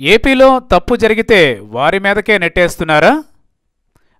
ఏపీలో తప్పు జరిగితే వారి మీదకే నెట్టేస్తున్నారా?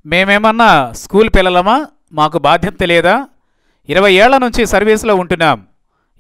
మేమేమన్నా స్కూల్ పిల్లలమా? మాకు బాధ్యత తెలియదా? ఇరవై ఏళ్ళ నుంచి సర్వీసులో ఉంటున్నాం.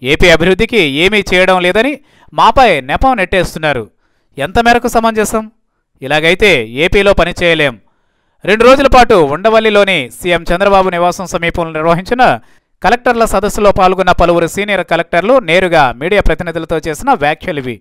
ఏపీ అభివృద్ధికి ఏమీ చేయడం లేదని మాపై నెపం నెట్టేస్తున్నారు. ఎంత మేరకు సమంజసం? ఇలాగైతే ఏపీలో పని చేయలేం. రెండు రోజుల పాటు ఉండవల్లిలోని సీఎం చంద్రబాబు నివాసం సమీపంలో నిర్వహించిన కలెక్టర్ల సదస్సులో పాల్గొన్న పలువురు సీనియర్ కలెక్టర్లు నేరుగా మీడియా ప్రతినిధులతో చేసిన వ్యాఖ్యలివి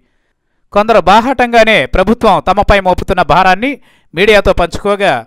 కొందరు బాహాటంగానే ప్రభుత్వం తమపై మోపుతున్న భారాన్ని మీడియాతో పంచుకోగా.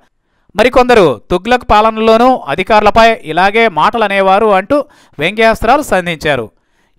మరికొందరు తుగ్లక్ పాలనలోనూ అధికారులపై ఇలాగే మాటలనేవారు అంటూ వ్యంగ్యాస్త్రాలు సంధించారు.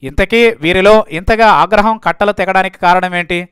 ఇంతకీ వీరిలో ఇంతగా ఆగ్రహం కట్టలు తెగడానికి కారణమేంటి?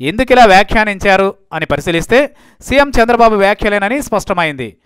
ఎందుకిలా వ్యాఖ్యానించారు అని పరిశీలిస్తే సీఎం చంద్రబాబు వ్యాఖ్యలేనని స్పష్టమైంది.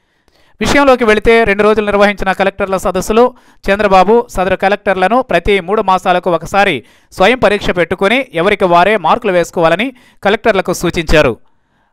విషయంలోకి వెళితే రెండు రోజులు నిర్వహించిన కలెక్టర్ల సదస్సులో చంద్రబాబు సదరు కలెక్టర్లను ప్రతి మూడు మాసాలకు ఒకసారి స్వయం పరీక్ష పెట్టుకుని ఎవరికి వారే మార్కులు వేసుకోవాలని కలెక్టర్లకు సూచించారు.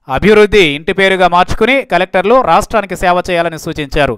అభివృద్ధి ఇంటి పేరుగా మార్చుకుని కలెక్టర్లు రాష్ట్రానికి సేవ చేయాలని సూచించారు.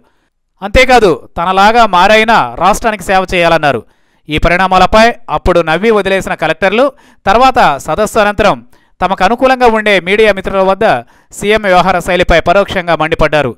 అంతేకాదు తనలాగా మారైనా రాష్ట్రానికి సేవ చేయాలన్నారు. ఈ పరిణామాలపై అప్పుడు నవ్వి వదిలేసిన కలెక్టర్లు తర్వాత సదస్సు అనంతరం తమకు అనుకూలంగా ఉండే మీడియా మిత్రుల వద్ద సీఎం వ్యవహార శైలిపై పరోక్షంగా మండిపడ్డారు.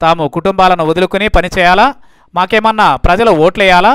తాము కుటుంబాలను వదులుకుని పనిచేయాలా మాకేమన్నా ప్రజలు ఓట్లేయాలా?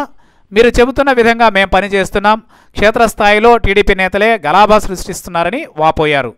మీరు చెబుతున్న విధంగా మేం పనిచేస్తున్నాం క్షేత్రస్థాయిలో టీడీపీ నేతలే గలాభా సృష్టిస్తున్నారని వాపోయారు.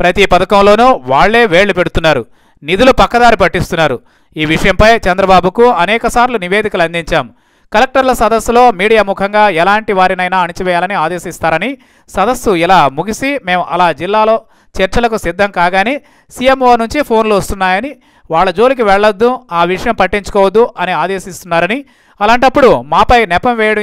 ప్రతి పథకంలోనూ వాళ్ళే వేళ్ళు పెడుతున్నారు. నిధులు పక్కదారి పట్టిస్తున్నారు. ఈ విషయంపై చంద్రబాబుకు అనేకసార్లు నివేదికలు అందించాం. కలెక్టర్ల సదస్సులో మీడియా ముఖంగా ఎలాంటి వారినైనా అణిచివేయాలని ఆదేశిస్తారని సదస్సు ఇలా ముగిసి మేము అలా జిల్లాలో చర్చలకు సిద్ధం కాగానే సీఎంఓ నుంచి ఫోన్లు వస్తున్నాయని వాళ్ళ జోలికి వెళ్ళొద్దు ఆ విషయం పట్టించుకోవద్దు అని ఆదేశిస్తున్నారని అలాంటప్పుడు మాపై నెపం వేయడం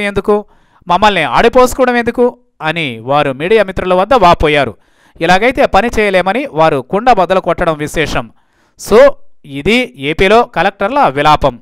ఎందుకు? మమ్మల్ని ఆడిపోసుకోవడం ఎందుకు? అని వారు మీడియా మిత్రుల వద్ద వాపోయారు. ఇలాగైతే పని చేయలేమని వారు కుండ బద్దలు కొట్టడం విశేషం. సో ఇది ఏపీలో కలెక్టర్ల విలాపం.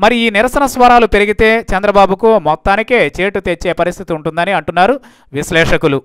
మరి ఈ నిరసన స్వరాలు పెరిగితే చంద్రబాబుకు మొత్తానికే చేటు తెచ్చే పరిస్థితి ఉంటుందని అంటున్నారు విశ్లేషకులు.